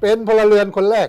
เป็นพลเรือนคนแรก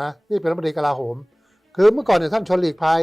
นะที่เป็นรัฐมนตรีกลาโหม คือเมื่อก่อนเนี่ยท่านชนหลีกภัย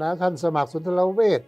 นะท่านสมัครสุนทรเวช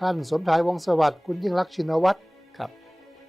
ท่านสมชายวงศ์สวัสดิ์คุณยิ่งรักษณ์ชินวัตรครับ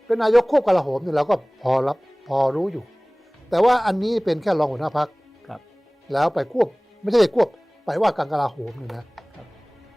เป็นนายกควบกลาโหมเนี่ยเราก็พอรับพอรู้อยู่ แต่ว่าอันนี้เป็นแค่รองหัวหน้าพักครับ แล้วไปควบไม่ใช่ควบไปว่าการกลาโหมเนี่ยนะครับ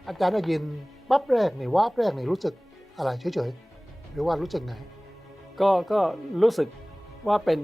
อาจารย์ได้ยินปั๊บแรกนี่ว่าบแรกนี่รู้สึกอะไรเฉยๆหรือว่ารู้สึกไงก็ก็รู้สึกว่าเป็น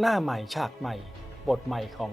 หน้าใหม่ฉากใหม่ บทใหม่ของ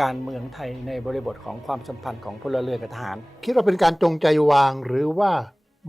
การเมืองไทยในบริบทของความสัมพันธ์ของพลเรือนกับทหาร คิดว่าเป็นการจงใจวางหรือว่า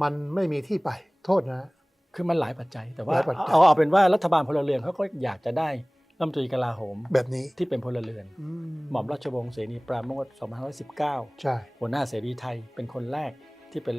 มันไม่มีที่ไปโทษนะ คือมันหลายปัจจัยแต่ว่าหลายปัจจัย เอาเอาเป็นว่ารัฐบาลพลเรือนเขาก็อยากจะได้ รัฐมนตรีกลาโหมแบบนี้ที่เป็นพลเรือนอืหม่อมราชวงศ์เสนีปราโมท2519 ใช่ หัวหน้าเสรีไทยเป็นคนแรกที่เป็น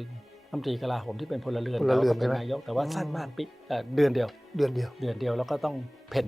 รัฐมนตรีกลาโหมที่เป็นพลเรือนพลเรือนแล้วก็เป็นใช่ไหมนายกแต่ว่าอืมสั้นมากปิเอ่อเดือนเดียว เดือนเดียว เดือนเดียวแล้วก็ต้องเพ่น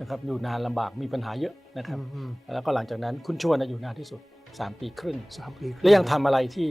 นะครับอยู่นานลำบากมีปัญหาเยอะนะครับอืมอืมแล้วก็หลังจากนั้นคุณชวนน่ะอยู่นานที่สุด 3 ปีครึ่งสามปีครึ่และยังทำอะไรที่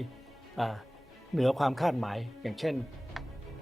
อ่าเหนือความคาดหมายอย่างเช่น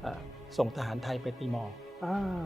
อ่าส่งทหารไทยไปตีมอร์อ่า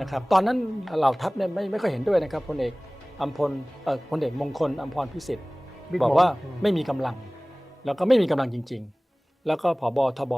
นะครับตอนนั้นเหล่าทัพเนี่ยไม่ไม่ค่อยเห็นด้วยนะครับพลเอกอัมพลเอ่อพลเอกมงคลอัมพรพิสิทธิ์บิ๊บอกว่าอืไม่มีกำลัง แล้วก็ไม่มีกำลังจริง ๆ แล้วก็ผบทบ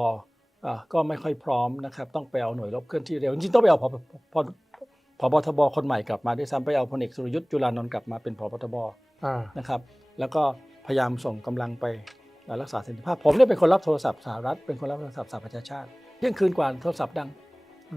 อ่าก็ไม่ค่อยพร้อมนะครับ ต้องไปเอาหน่วยรบเคลื่อนที่เร็วจริงๆต้องไปเอาพบพผบทบคนใหม่กลับมาด้วยซ้ำไปเอาพลเอกสุรยุทธ์จุลานนท์กลับมาเป็นผบทบอ่านะครับ แล้วก็พยายามส่งกำลังไปรักษาสันติภาพ ผมเนี่ยเป็นคนรับโทรศัพท์สหรัฐเป็นคนรับโทรศัพท์สหประชาชาติเที่ยงคืนกว่าโทรศัพท์ดัง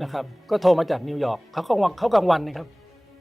นะครับ ก็โทรมาจากนิวยอร์กเขาก็วังเขากลางวันนะครับ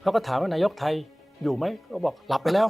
เขาก็ถามว่านายกไทยอยู่ไหมเขาบอกหลับไปแล้ว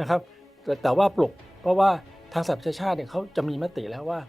นะครับแต่แต่ว่าปลุก เพราะว่าทางสหประชาชาติเนี่ยเขาจะมีมติแล้วว่า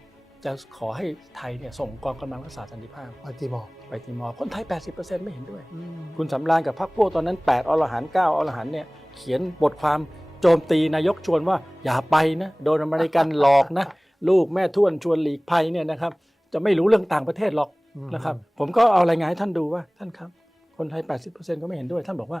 จะขอให้ไทยเนี่ยส่งกองกำลังรักษาสันติภาพปาติมอร์ไปติมอร์คนไทย 80%ไม่เห็นด้วยอืมคุณสำราญกับพรรคพวกตอนนั้น 8 อรหันต์9อรหันต์เนี่ยเขียนบทความโจมตีนายกชวนว่าอย่าไปนะโดนอเมริกันหลอกนะลูกแม่ท้วนชวนหลีกภัยเนี่ยนะครับจะไม่รู้เรื่องต่างประเทศหรอก นะครับ ผมก็เอารายงานให้ท่านดูว่าท่านครับ คนไทย 80%ก็ไม่เห็นด้วย ท่านบอกว่า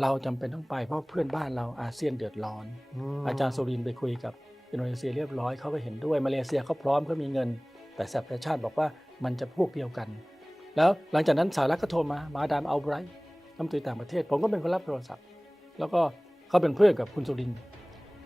เราจำเป็นต้องไปเพราะเพื่อนบ้านเราอาเซียนเดือดร้อนมอาจารย์สุรินทร์ไปคุยกับอินโดนีเซียเรียบร้อยเขาก็เห็นด้วยมาเลเซียเขาพร้อมเขามีเงิน แต่สหประชาชาติบอกว่ามันจะพวกเดียวกัน แล้วหลังจากนั้นสหรัฐก็โทรมามาดามเอาไบรท์รัฐมนตรีต่างประเทศ ผมก็เป็นคนรับโทรศัพท์ แล้วก็เขาเป็นเพื่อนกับคุณสุรินทร์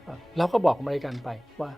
เอ่อเราก็บอกอเมริกันไปว่า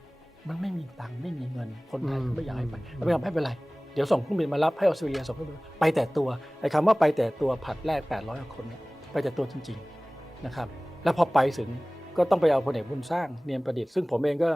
มันไม่มีตังค์ไม่มีเงินคนไทยก็ไม่อยากให้ไปไม่เป็นไรไม่ เป็นไรเดี๋ยวส่งเครื่องบินมารับให้ออสเตรเลียส่งเครื่องบินมาไปแต่ตัวไอ้คำว่าไปแต่ตัวผัดแรก 800กว่าคนเนี่ยไปแต่ตัวจริงๆนะครับแล้วพอไปถึงก็ต้องไปเอาพลเอกบุญสร้างเนียมประดิษฐ์ซึ่งผมเองก็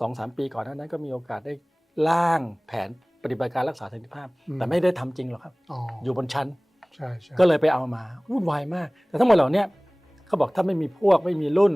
สองสามปีก่อนหน้านั้นก็มีโอกาสได้ร่างแผนปฏิบัติการรักษาสันติภาพ แต่ไม่ได้ทำจริงหรอกครับอ๋ออยู่บนชั้นใช่ใช่ก็เลยไปเอามาวุ่นวายมาก แต่ทั้งหมดเหล่าเนี้ยเขาบอกถ้าไม่มีพวกไม่มีรุ่น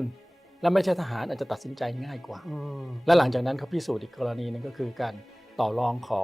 และไม่ใช่ทหารอาจจะตัดสินใจง่ายกว่าอืมและหลังจากนั้นเขาพิสูจน์อีกกรณีหนึงก็คือการต่อรองขอ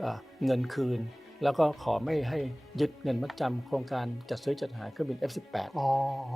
เอ่อเงินคืน แล้วก็ขอไม่ให้ยึดเงินมัดจำโครงการจัดซื้อจัดหาเครื่องบิน F18 อ๋อ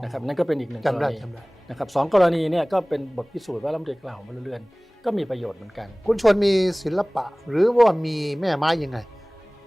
นะครับนั่นก็เป็นอีกหนึ่งกจำรได้ณีจำได้นะครับสองกรณีเนี่ยก็เป็นบทพิสูจน์ว่ารัฐมนตรีกล่าวมาเรือนๆก็มีประโยชน์เหมือนกัน คุณชวนมีศิลปะหรือว่ามีแม่ไม้ยังไง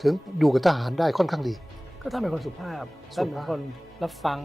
ถึงอยู่กับทหารได้ค่อนข้างดี ก็ท่านเป็นคนสุภาพสุท่านภาพเป็นคนรับฟัง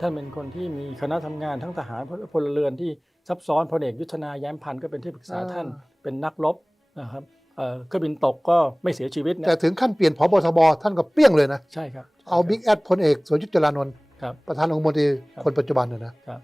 ท่านเป็นคนที่มีคณะทำงานทั้งทหารพลเรือนที่ซับซ้อนพลเอกยุทธนาแย้มพันธ์ก็เป็นที่ปรึกษาท่านเป็นนักรบนะครับ เอ่อเครื่องบินตกก็ไม่เสียชีวิตนะแต่ถึงขั้นเปลี่ยนพบทบท่านก็เปี้ยงเลยนะ ใช่ครับ เอาบิ๊กแอดพลเอกสรยุทธ์จรานนท์ครับประธานองคมนตรีครับคนปัจจุบันน่ะนะครับ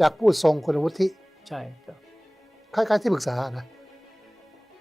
จากผู้ทรงคุณวุฒิใช่ครับคล้ายๆที่ปรึกษานะ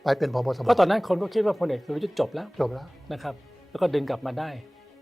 ไปเป็นพบทบเพราะตอนนั้นคนก็คิดว่าพลเอกสุรยุทธ์จบแล้วจบแล้วนะครับ แล้วก็ดึงกลับมาได้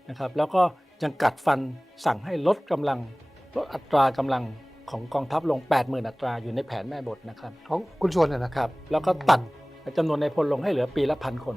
นะครับ แล้วก็ยังกัดฟันสั่งให้ลดกำลังลดอัตรากำลังของกองทัพลง 80,000 อัตราอยู่ในแผนแม่บทนะครับ ของคุณชวนเนี่ยนะครับ แล้วก็ตัด จำนวนในายพลลงให้เหลือปีละพันคน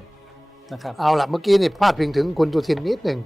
นะครับเอาล่ะเมื่อกี้นี่พาดพิงถึงคุณสุทินนิดหนึ่ง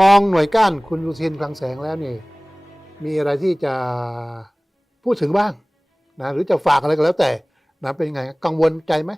มองหน่วยก้านคุณสุทินคลังแสงแล้วนี่มีอะไรที่จะพูดถึงบ้างนะหรือจะฝากอะไรก็แล้วแต่นะเป็นยังไงกังวลใจไหม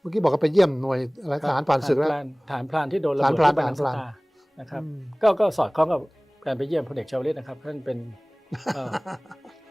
เมื่อกี้บอกว่าไปเยี่ยมหน่วยอะไรทหารผ่านศึกแล้วฐานฐานพรานที่โดนระฐานเบิดพรานที่บางฐานพรานสตานะครับอืมก็ก็สอดคล้องกับการไปเยี่ยมพลเอกชาวลิตนะครับท่านเป็นเอ่อ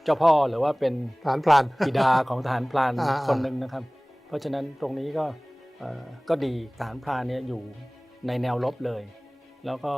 เจ้าพ่อหรือว่าเป็นทหารพรานบิดาของทหารพรานอ่าคนหนึ่งนะครับ เพราะฉะนั้นตรงนี้ก็เอ่อก็ดีทหารพรานเนี่ยอยู่ในแนวรบเลย แล้วก็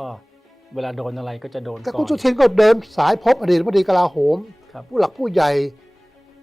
เวลาโดนอะไรก็จะโดนแต่ก่คุอณนสุทินก็เดินสายพบอดีตรัฐมนตรีกลาโหมครับผู้หลักผู้ใหญ่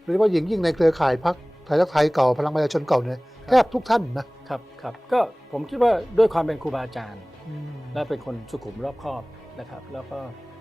หรือว่ายิ่งยิ่งในเครือข่ายพรรคไทยรักไทยเก่าพลังประชาชนเก่าเนี่ยแทบทุกท่านนะครับครับก็ผมคิดว่าด้วยความเป็นครูบาอาจารย์อืมและเป็นคนสุขุมรอบคอบนะครับ แล้วก็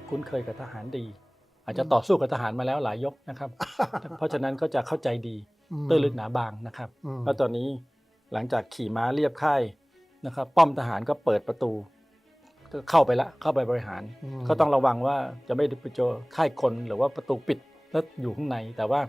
คุ้นเคยกับทหารดี อาจจะต่อสู้กับทหารมาแล้วหลายยกนะครับ เพราะฉะนั้นก็จะเข้าใจดีม ตื้นลึกหนาบางนะครับอืมแล้วตอนนี้หลังจากขี่ม้าเรียบค่ายนะครับ ป้อมทหารก็เปิดประตูก็เข้าไปละเข้าไปบริหารมก็ต้องระวังว่าจะไม่ไปเจอค่ายคนหรือว่าประตูปิดแล้วอยู่ข้างใน แต่ว่า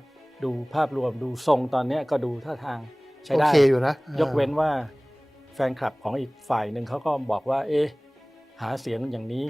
ดูภาพรวมดูทรงตอนเนี้ยก็ดูท่าทางใช้ได้โอเคอยู่นะยกเว้นว่าแฟนคลับของอีกฝ่ายหนึ่งเขาก็บอกว่า เอ๊ะหาเสียงอย่างนี้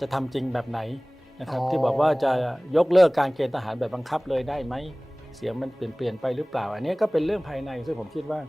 จะทำจริงแบบไหนนะครับ ที่บอกว่าจะยกเลิกการเกณฑ์ทหารแบบบังคับเลยได้ไหม เสียงมันเปลี่ยนเปลี่ยนไปหรือเปล่า อันนี้ก็เป็นเรื่องภายในซึ่งผมคิดว่า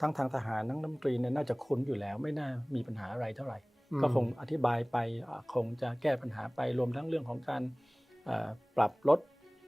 ทั้งทางทหารทั้งน้ำตรีเนี่ยน่าจะคุ้นอยู่แล้ว ไม่น่ามีปัญหาอะไรเท่าไหร่อืมก็คงอธิบายไปอ่าคงจะแก้ปัญหาไปรวมทั้งเรื่องของการเอ่อปรับลด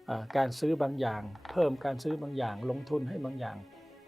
เอ่อการซื้อบางอย่าง เพิ่มการซื้อบางอย่าง ลงทุนให้บางอย่าง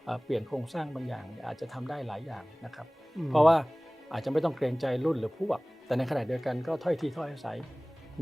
เอ่อเปลี่ยนโครงสร้างบางอย่างเนี่ยอาจจะทำได้หลายอย่างนะครับอืมเพราะว่าอาจจะไม่ต้องเกรงใจรุ่นหรือผู้แบบแต่ในขณะเดียวกันก็ถ้อยทีถ้อยอาศัย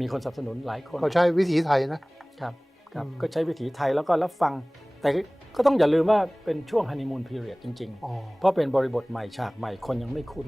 มีคนสนับสนุนหลายคนเขาใช้วิถีไทยนะครับ ครับก็ใช้วิถีไทยแล้วก็รับฟัง แต่ก็ต้องอย่าลืมว่าเป็นช่วงฮันนีมูนพีเรียดจริง ๆ เพราะเป็นบริบทใหม่ฉากใหม่คนยังไม่คุ้น